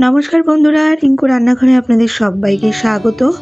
নমস্কার বন্ধুরা, রিঙ্কু রান্নাঘরে আপনাদের সবাইকে স্বাগত।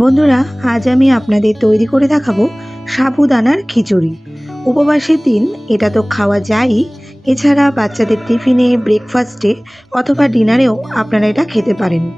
বন্ধুরা, আজ আমি আপনাদের তৈরি করে দেখাবো সাবুদানার খিচুড়ি। উপবাসের দিন এটা তো খাওয়া যায়ই। এছাড়া বাচ্চাদের টিফিনে, ব্রেকফাস্টে অথবা ডিনারেও আপনারা এটা খেতে পারেন।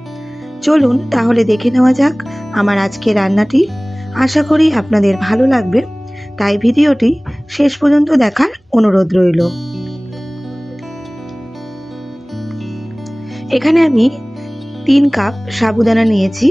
চলুন তাহলে দেখে নেওয়া যাক আমার আজকে রান্নাটি। আশা করি আপনাদের ভালো লাগবে। তাই ভিডিওটি শেষ পর্যন্ত দেখার অনুরোধ রইল। এখানে আমি তিন কাপ সাবুদানা নিয়েছি।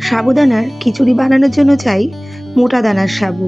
সাবুদানার খিচুড়ি বানানোর জন্য চাই মোটা দানার সাবু।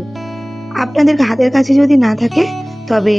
আপনাদের হাতের কাছে যদি না থাকে, তবে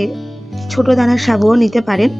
ছোট দানার সাবুও নিতে পারেন।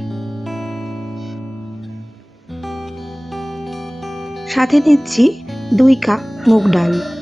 সাথে নিচ্ছি দুই কাপ মুগ ডাল।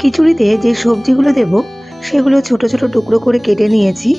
খিচুড়িতে যে সবজিগুলো দেব, সেগুলো ছোট ছোট টুকরো করে কেটে নিয়েছি।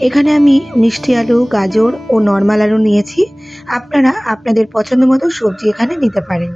এখানে আমি মিষ্টি আলু, গাজর ও নর্মাল আলু নিয়েছি। আপনারা আপনাদের পছন্দ মতো সবজি এখানে নিতে পারেন।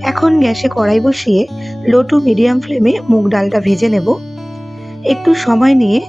এখন গ্যাসে কড়াই বসিয়ে লো টু মিডিয়াম ফ্লেমে মুগ ডালটা ভেজে নেব। একটু সময় নিয়ে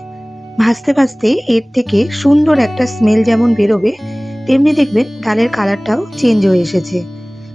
ভাজতে ভাজতে এর থেকে সুন্দর একটা স্মেল যেমন বেরোবে, তেমনি দেখবেন ডালের কালারটাও চেঞ্জ হয়ে এসেছে।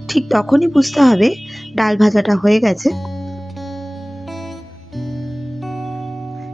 ঠিক তখনই বুঝতে হবে ডাল ভাজাটা হয়ে গেছে।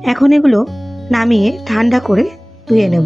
এখন এগুলো নামিয়ে ঠান্ডা করে ধুয়ে নেব।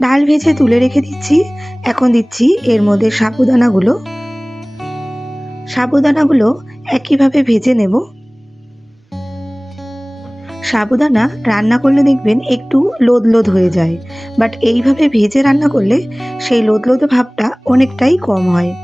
ডাল ভেজে তুলে রেখে দিচ্ছি। এখন দিচ্ছি এর মধ্যে সাবুদানাগুলো। সাবুদানাগুলো একইভাবে ভেজে নেব। সাবুদানা রান্না করলে দেখবেন একটু লোদ লোদ হয়ে যায়। বাট এইভাবে ভেজে রান্না করলে সেই লোদ লোদ ভাবটা অনেকটাই কম হয়।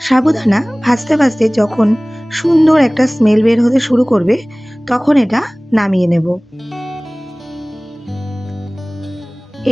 সাবুদানা ভাজতে ভাজতে যখন সুন্দর একটা স্মেল বের হতে শুরু করবে তখন এটা নামিয়ে নেব।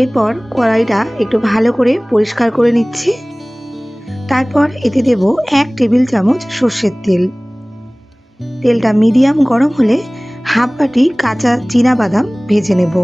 এরপর কড়াইটা একটু ভালো করে পরিষ্কার করে নিচ্ছি। তারপর এতে দেব এক টেবিল চামচ সর্ষের তেল। তেলটা মিডিয়াম গরম হলে হাফ বাটি কাঁচা চীনা বাদাম ভেজে নেব।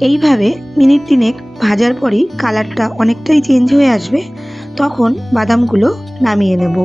এইভাবে মিনিট তিনেক ভাজার পরই কালারটা অনেকটাই চেঞ্জ হয়ে আসবে। তখন বাদামগুলো নামিয়ে নেব।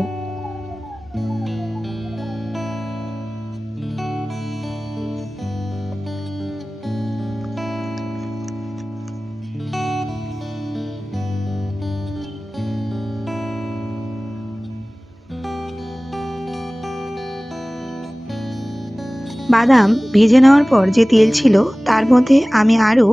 বাদাম ভেজে নেওয়ার পর যে তেল ছিল, তার মধ্যে আমি আরও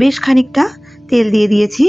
বেশ খানিকটা তেল দিয়ে দিয়েছি।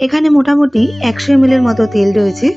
এখানে মোটামুটি একশো এমএলের মতো তেল রয়েছে।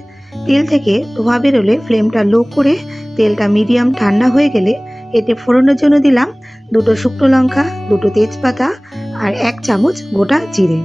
তেল থেকে ধোয়া বেরোলে ফ্লেমটা লো করে তেলটা মিডিয়াম ঠান্ডা হয়ে গেলে এতে ফোড়নের জন্য দিলাম দুটো শুকনো লঙ্কা, দুটো তেজপাতা আর এক চামচ গোটা জিরে।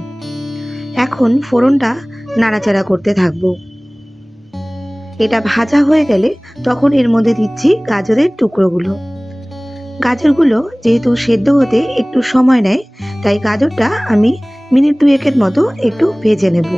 এখন ফোড়নটা নাড়াচাড়া করতে থাকব। এটা ভাজা হয়ে গেলে তখন এর মধ্যে দিচ্ছি গাজরের টুকরোগুলো। গাজরগুলো যেহেতু সেদ্ধ হতে একটু সময় নেয়, তাই গাজরটা আমি মিনিট দুয়েকের মতো একটু ভেজে নেব।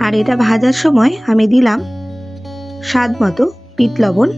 আর এটা ভাজার সময় আমি দিলাম স্বাদ মতো পিট লবণ।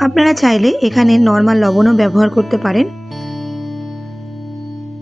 আপনারা চাইলে এখানে নর্মাল লবণও ব্যবহার করতে পারেন।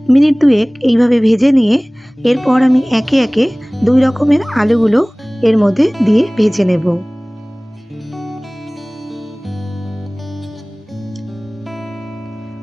মিনিট দুয়েক এইভাবে ভেজে নিয়ে এরপর আমি একে একে দুই রকমের আলুগুলো এর মধ্যে দিয়ে ভেজে নেব।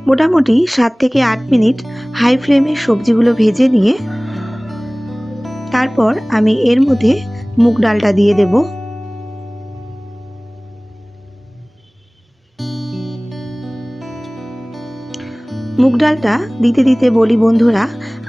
মোটামুটি সাত থেকে আট মিনিট হাই ফ্লেমে সবজিগুলো ভেজে নিয়ে তারপর আমি এর মধ্যে মুগ ডালটা দিয়ে দেব। মুগ ডালটা দিতে দিতে বলি বন্ধুরা,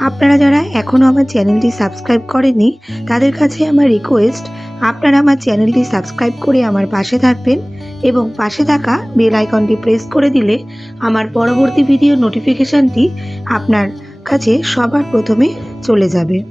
আপনারা যারা এখনও আমার চ্যানেলটি সাবস্ক্রাইব করেননি, তাদের কাছে আমার রিকোয়েস্ট আপনারা আমার চ্যানেলটি সাবস্ক্রাইব করে আমার পাশে থাকবেন। এবং পাশে থাকা বেল আইকনটি প্রেস করে দিলে আমার পরবর্তী ভিডিও নোটিফিকেশানটি আপনার কাছে সবার প্রথমে চলে যাবে।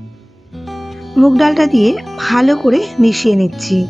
মুগ ডালটা দিয়ে ভালো করে মিশিয়ে নিচ্ছি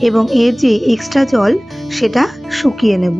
এবং এর যে এক্সট্রা জল, সেটা শুকিয়ে নেব।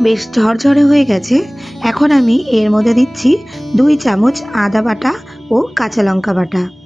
বেশ ঝরঝরে হয়ে গেছে। এখন আমি এর মধ্যে দিচ্ছি দুই চামচ আদা বাটা ও কাঁচা লঙ্কা বাটা।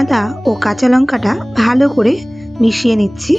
আদা ও কাঁচা লঙ্কাটা ভালো করে মিশিয়ে নিচ্ছি।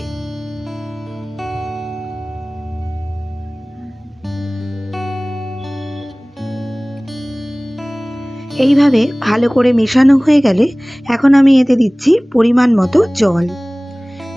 এইভাবে ভালো করে মেশানো হয়ে গেলে এখন আমি এতে দিচ্ছি পরিমাণ মতো জল।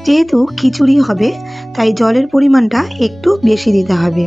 যেহেতু খিচুড়ি হবে, তাই জলের পরিমাণটা একটু বেশি দিতে হবে।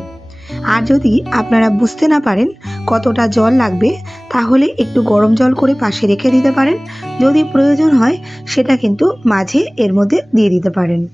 আর যদি আপনারা বুঝতে না পারেন কতটা জল লাগবে তাহলে একটু গরম জল করে পাশে রেখে দিতে পারেন। যদি প্রয়োজন হয়, সেটা কিন্তু মাঝে এর মধ্যে দিয়ে দিতে পারেন।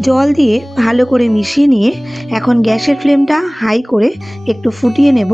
জল দিয়ে ভালো করে মিশিয়ে নিয়ে এখন গ্যাসের ফ্লেমটা হাই করে একটু ফুটিয়ে নেব।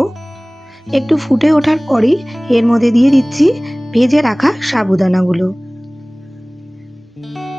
একটু ফুটে ওঠার পরেই এর মধ্যে দিয়ে দিচ্ছি ভেজে রাখা সাবুদানাগুলো।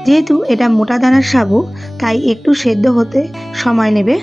যেহেতু এটা মোটা দানার সাবু, তাই একটু সেদ্ধ হতে সময় নেবে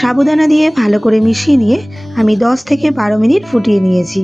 সাবুদানা দিয়ে ভালো করে মিশিয়ে নিয়ে আমি 10 থেকে বারো মিনিট ফুটিয়ে নিয়েছি।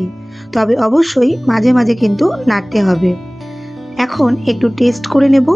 তবে অবশ্যই মাঝে মাঝে কিন্তু নাড়তে হবে। এখন একটু টেস্ট করে নেব।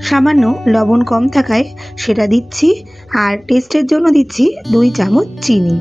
সামান্য লবণ কম থাকায় সেটা দিচ্ছি আর টেস্টের জন্য দিচ্ছি দুই চামচ চিনি।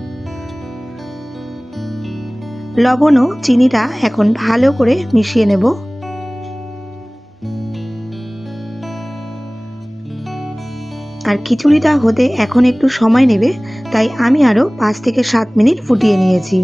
লবণ ও চিনিটা এখন ভালো করে মিশিয়ে নেব। আর খিচুড়িটা হতে এখন একটু সময় নেবে, তাই আমি আরও পাঁচ থেকে সাত মিনিট ফুটিয়ে নিয়েছি।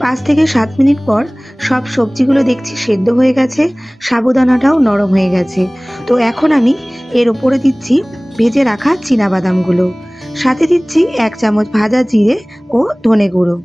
পাঁচ থেকে সাত মিনিট পর সব সবজিগুলো দেখছি সেদ্ধ হয়ে গেছে, সাবুদানাটাও নরম হয়ে গেছে। তো এখন আমি এর ওপরে দিচ্ছি ভেজে রাখা বাদামগুলো সাথে দিচ্ছি এক চামচ ভাজা জিরে ও ধনে গুঁড়ো।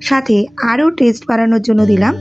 সাথে আরও টেস্ট বাড়ানোর জন্য দিলাম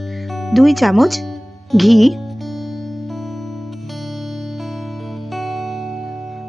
দুই চামচ ঘি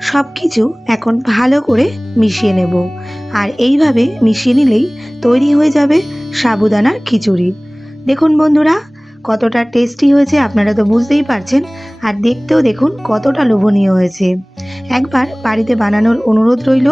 সব কিছু এখন ভালো করে মিশিয়ে নেব। আর এইভাবে মিশিয়ে নিলেই তৈরি হয়ে যাবে সাবুদানার খিচুড়ি। দেখুন বন্ধুরা, কতটা টেস্টি হয়েছে, আপনারা তো বুঝতেই পারছেন। আর দেখতেও দেখুন কতটা লোভনীয় হয়েছে। একবার বাড়িতে বানানোর অনুরোধ রইল।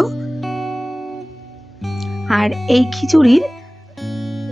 আর এই খিচুড়ির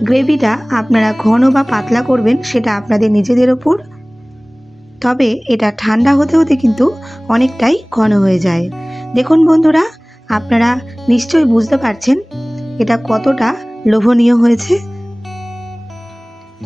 গ্রেভিটা আপনারা ঘন বা পাতলা করবেন, সেটা আপনাদের নিজেদের ওপর তবে এটা ঠান্ডা হতে হতে কিন্তু অনেকটাই ঘন হয়ে যায়। দেখুন বন্ধুরা, আপনারা নিশ্চয়ই বুঝতে পারছেন এটা কতটা লোভনীয় হয়েছে।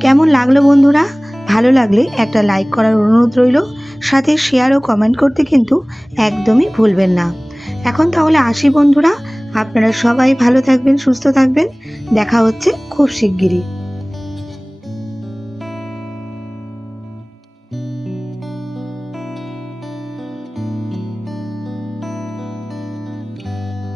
কেমন লাগল বন্ধুরা? ভালো লাগলে একটা লাইক করার অনুরোধ রইল, সাথে শেয়ার ও কমেন্ট করতে কিন্তু একদমই ভুলবেন না। এখন তাহলে আসি বন্ধুরা, আপনারা সবাই ভালো থাকবেন, সুস্থ থাকবেন, দেখা হচ্ছে খুব শিগগিরই।